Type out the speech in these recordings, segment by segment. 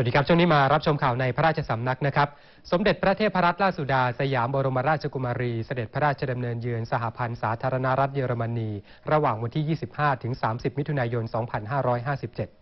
วัสดีครับ ช่วงนี้มารับชมข่าวในพระราชสำนักนะครับ สมเด็จพระเทพรัตนราชสุดา สยามบรมราชกุมารี เสด็จพระราชดำเนินเยือนสหพันธ์สาธารณรัฐเยอรมนี ระหว่างวันที่ 25ถึง30 มิถุนายน 2557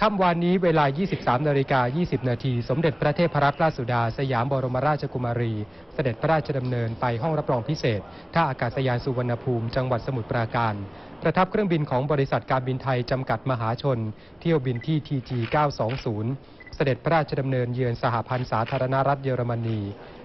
ค่ำวานนี้เวลา 23 นาฬิกา 20 นาที สมเด็จพระเทพรัตนราชสุดา สยามบรมราชกุมารี เสด็จพระราชดำเนินไปห้องรับรองพิเศษ ท่าอากาศยานสุวรรณภูมิ จังหวัดสมุทรปราการ ประทับเครื่องบินของบริษัทการบินไทย จำกัดมหาชน เที่ยวบินที่ TG 920เสด็จพระราชดำเนินเยือนสหพันธ์สาธารณรัฐเยอรมนี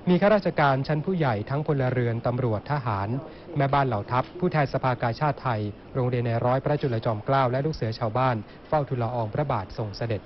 มีข้าราชการชั้นผู้ใหญ่ทั้งพลเรือนตำรวจทหาร แม่บ้านเหล่าทัพ ผู้แทนสภากาชาติไทย โรงเรียนในร้อยพระจุลจอมเกล้าและลูกเสือชาวบ้าน เฝ้าทูลละอองพระบาททรงเสด็จ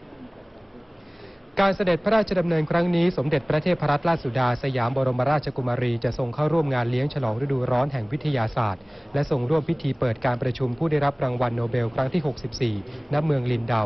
การเสด็จพระราชดำเนินครั้งนี้ สมเด็จพระเทพรัตนราชสุดาสยามบรมราชกุมารีจะทรงเข้าร่วมงานเลี้ยงฉลองฤดูร้อนแห่งวิทยาศาสตร์ และทรงร่วมพิธีเปิดการประชุมผู้ได้รับรางวัลโนเบลครั้งที่ 64 ณ เมืองลินเดา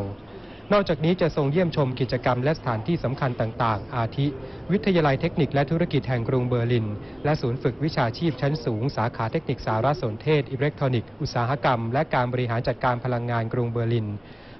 นอกจากนี้จะทรงเยี่ยมชมกิจกรรมและสถานที่สำคัญต่างๆ อาทิ วิทยาลัยเทคนิคและธุรกิจแห่งกรุงเบอร์ลิน และศูนย์ฝึกวิชาชีพชั้นสูง สาขาเทคนิคสารสนเทศ อิเล็กทรอนิกส์ อุตสาหกรรม และการบริหารจัดการพลังงานกรุงเบอร์ลิน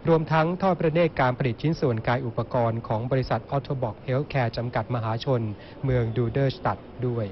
รวมทั้งทอดพระเนตรการผลิตชิ้นส่วนกายอุปกรณ์ของบริษัท Ottobock Healthcare จำกัดมหาชน เมืองดูเดอร์สตัดด้วย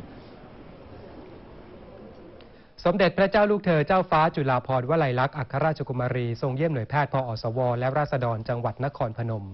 สมเด็จพระเจ้าลูกเธอเจ้าฟ้าจุฬาภรณ์วลัยลักษณ์อัครราชกุมารี ทรงเยี่ยมหน่วยแพทย์พออสว และราษฎรจังหวัดนครพนม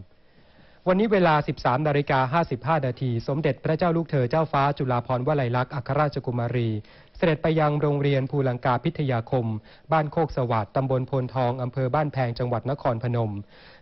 วันนี้เวลา 13นาฬิกา55นาที สมเด็จพระเจ้าลูกเธอเจ้าฟ้าจุฬาภรณ์วลัยลักษณ์อัครราชกุมารี เสด็จไปยังโรงเรียนภูลังกาพิทยาคม บ้านโคกสวัสดิ์ตำบลโพนทองอำเภอบ้านแพงจังหวัดนครพนม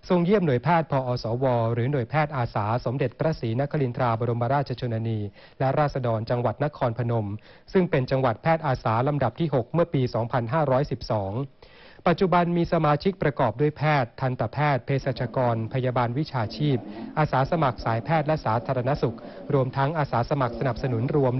ทรงเยี่ยมหน่วยแพทย์พออสว หรือหน่วยแพทย์อาสา สมเด็จพระศรีนครินทราบรมราชชนนี และราษฎรจังหวัดนครพนม ซึ่งเป็นจังหวัดแพทย์อาสาลำดับที่ 6 เมื่อปี 2512ปัจจุบันมีสมาชิกประกอบด้วยแพทย์ ทันตแพทย์ เภสัชกร พยาบาลวิชาชีพ อาสาสมัครสายแพทย์และสาธารณสุข รวมทั้งอาสาสมัครสนับสนุนรวม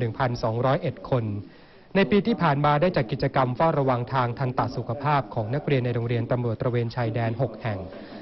1,201 คน ในปีที่ผ่านมาได้จัดกิจกรรมเฝ้าระวังทางทันตสุขภาพของนักเรียนในโรงเรียนตำรวจตระเวนชายแดน 6 แห่ง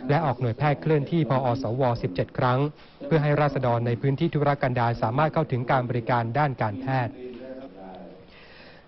และออกหน่วยแพทย์เคลื่อนที่พออสว 17 ครั้ง เพื่อให้ราษฎรในพื้นที่ธุรกันดารสามารถเข้าถึงการบริการด้านการแพทย์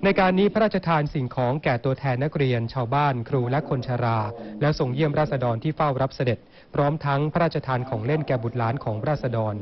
ในการนี้พระราชทานสิ่งของแก่ตัวแทนนักเรียน ชาวบ้าน ครูและคนชรา แล้วส่งเยี่ยมราษฎรที่เฝ้ารับเสด็จ พร้อมทั้งพระราชทานของเล่นแก่บุตรหลานของราษฎร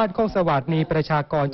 บ้านโคกสวัสดิ์มีประชากร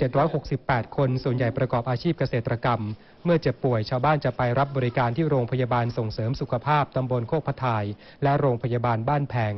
768 คน ส่วนใหญ่ประกอบอาชีพเกษตรกรรม เมื่อเจ็บป่วยชาวบ้านจะไปรับบริการที่โรงพยาบาลส่งเสริมสุขภาพตำบลโคกพะทาย และโรงพยาบาลบ้านแพง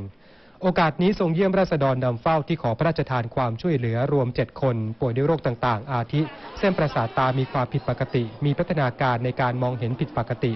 โอกาสนี้ทรงเยี่ยมราษฎรนำเฝ้าที่ขอพระราชทานความช่วยเหลือรวม 7 คน ป่วยด้วยโรคต่างๆ อาทิ เส้นประสาทตามีความผิดปกติ มีพัฒนาการในการมองเห็นผิดปกติ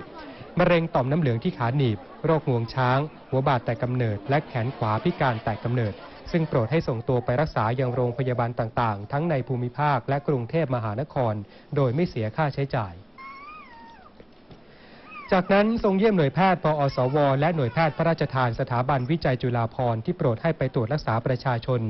มะเร็งต่อมน้ำเหลืองที่ขาหนีบ โรคงวงช้าง หัวบาดแต่กำเนิด และแขนขวาพิการแต่กำเนิด ซึ่งโปรดให้ส่งตัวไปรักษาอยังโรงพยาบาลต่างๆ ทั้งในภูมิภาคและกรุงเทพมหานคร โดยไม่เสียค่าใช้จ่าย จากนั้นทรงเยี่ยมหน่วยแพทย์ปอสว และหน่วยแพทย์พระราชทานสถาบันวิจัยจุฬาภรณ์ที่โปรดให้ไปตรวจรักษาประชาชน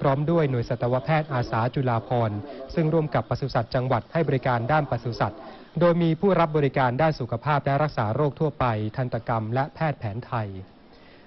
พร้อมด้วยหน่วยสัตวแพทย์อาสาจุฬาภรณ์ซึ่งร่วมกับปศุสัตว์จังหวัดให้บริการด้านปศุสัตว์ โดยมีผู้รับบริการด้านสุขภาพและรักษาโรคทั่วไป ทันตกรรม และแพทย์แผนไทย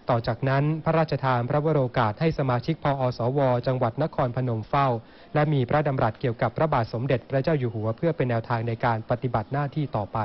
ต่อจากนั้นพระราชทานพระวโรกาสให้สมาชิกพออสว จังหวัดนครพนมเฝ้า และมีพระดำรัสเกี่ยวกับพระบาทสมเด็จพระเจ้าอยู่หัวเพื่อเป็นแนวทางในการปฏิบัติหน้าที่ต่อไป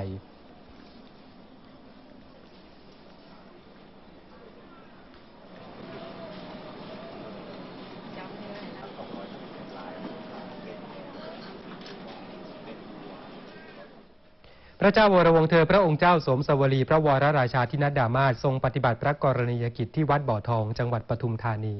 พระเจ้าวรวงเธอพระองค์เจ้าสมสวลีพระวรราชาธินัดดามาศทรงปฏิบัติพระกรณียกิจที่วัดบ่อทองจังหวัดปทุมธานี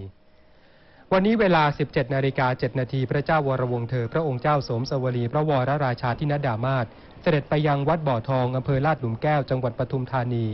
วันนี้เวลา 17 นาฬิกา 7 นาที พระเจ้าวรวงศ์เธอ พระองค์เจ้าสมสวลีพระวรราชาธินดามาศเสด็จไปยังวัดบ่อทองอำเภอลาดหลุมแก้ว จังหวัดปทุมธานี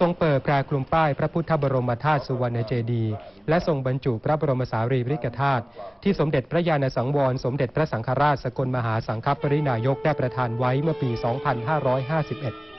ทรงเปิดแพรคลุมป้ายพระพุทธบรมธาตุสุวรรณเจดีย์และทรงบรรจุพระบรมสารีริกธาตุที่สมเด็จพระญาณสังวร สมเด็จพระสังฆราชสกลมหาสังฆปรินายกได้ประทานไว้เมื่อปี 2551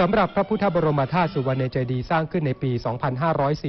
สำหรับพระพุทธบรมธาตุสุวรรณเจดีย์สร้างขึ้นในปี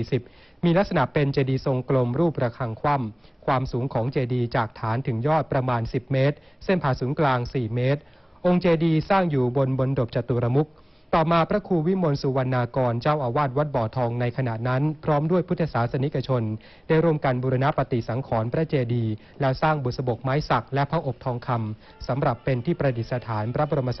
2540 มีลักษณะเป็นเจดีย์ทรงกลมรูประฆังคว่ำความสูงของเจดีย์จากฐานถึงยอดประมาณ 10 เมตร เส้นผ่าศูนย์กลาง 4 เมตร องค์เจดีย์สร้างอยู่บนบนดบจตุรมุข ต่อมาพระครูวิมลสุวรรณากรเจ้าอาวาสวัดบ่อทองในขณะนั้น พร้อมด้วยพุทธศาสนิกชน ได้ร่วมกันบูรณะปฏิสังขรณ์พระเจดีย์และสร้างบุษบกไม้สักและพระอบทองคำสำหรับเป็นที่ประดิษฐานพระบรมส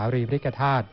ารีริกธาตุ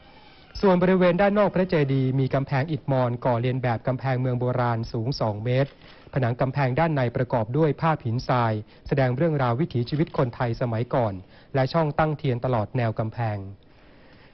ส่วนบริเวณด้านนอกพระเจดีย์มีกำแพงอิฐมอนก่อเรียนแบบกำแพงเมืองโบราณสูง 2 เมตร ผนังกำแพงด้านในประกอบด้วยภาพหินทราย แสดงเรื่องราววิถีชีวิตคนไทยสมัยก่อน และช่องตั้งเทียนตลอดแนวกำแพง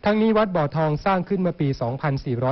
ทั้งนี้วัดบ่อทองสร้างขึ้นเมื่อปี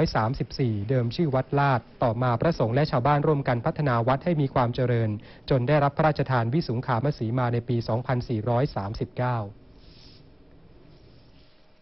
2434 เดิมชื่อวัดลาด ต่อมาพระสงฆ์และชาวบ้านร่วมกันพัฒนาวัดให้มีความเจริญ จนได้รับพระราชทานวิสุงขามสีมาในปี 2439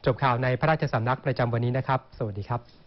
จบข่าวในพระราชสำนักประจำวันนี้นะครับ สวัสดีครับ